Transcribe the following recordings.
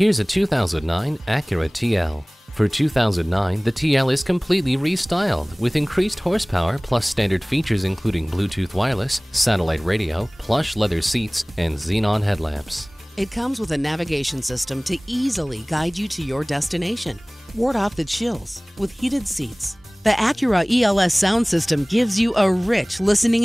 Here's a 2009 Acura TL. For 2009, the TL is completely restyled with increased horsepower plus standard features including Bluetooth wireless, satellite radio, plush leather seats, and xenon headlamps. It comes with a navigation system to easily guide you to your destination. Ward off the chills with heated seats. The Acura ELS sound system gives you a rich listening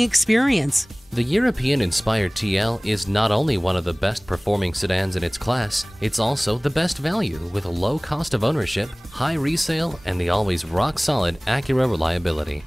experience. The European inspired TL is not only one of the best performing sedans in its class, it's also the best value with a low cost of ownership, high resale, and the always rock solid Acura reliability.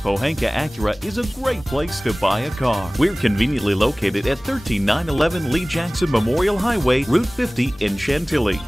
Pohanka Acura is a great place to buy a car. We're conveniently located at 13911 Lee Jackson Memorial Highway, Route 50 in Chantilly.